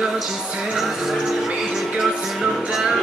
이뤄진 세상 내 곁은 없다.